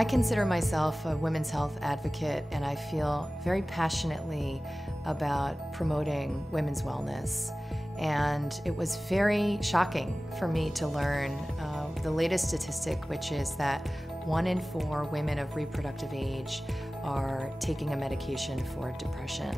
I consider myself a women's health advocate, and I feel very passionately about promoting women's wellness. And it was very shocking for me to learn uh, the latest statistic, which is that one in four women of reproductive age are taking a medication for depression.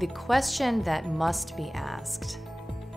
The question that must be asked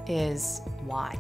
is why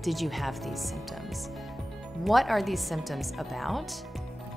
did you have these symptoms? What are these symptoms about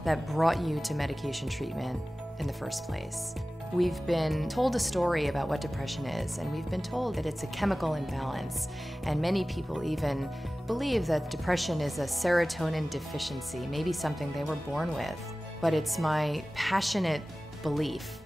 that brought you to medication treatment in the first place? We've been told a story about what depression is, and we've been told that it's a chemical imbalance. And many people even believe that depression is a serotonin deficiency, maybe something they were born with. But it's my passionate belief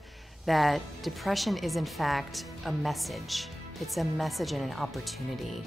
that depression is, in fact, a message. It's a message and an opportunity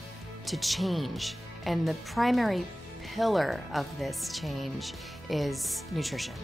to change. And the primary pillar of this change is nutrition.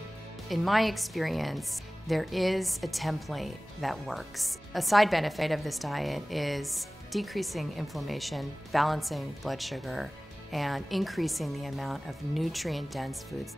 In my experience, there is a template that works. A side benefit of this diet is decreasing inflammation, balancing blood sugar, and increasing the amount of nutrient dense foods.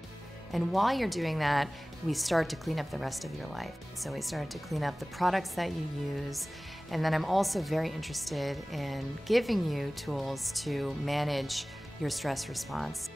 And while you're doing that, we start to clean up the rest of your life. So we start to clean up the products that you use. And then I'm also very interested in giving you tools to manage your stress response.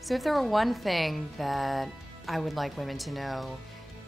So if there were one thing that I would like women to know,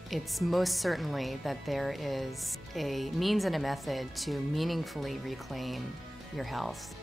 it's most certainly that there is a means and a method to meaningfully reclaim your health.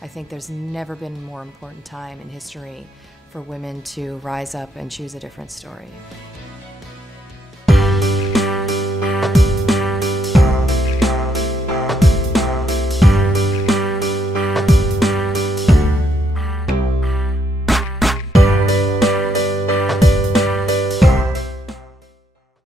I think there's never been a more important time in history for women to rise up and choose a different story.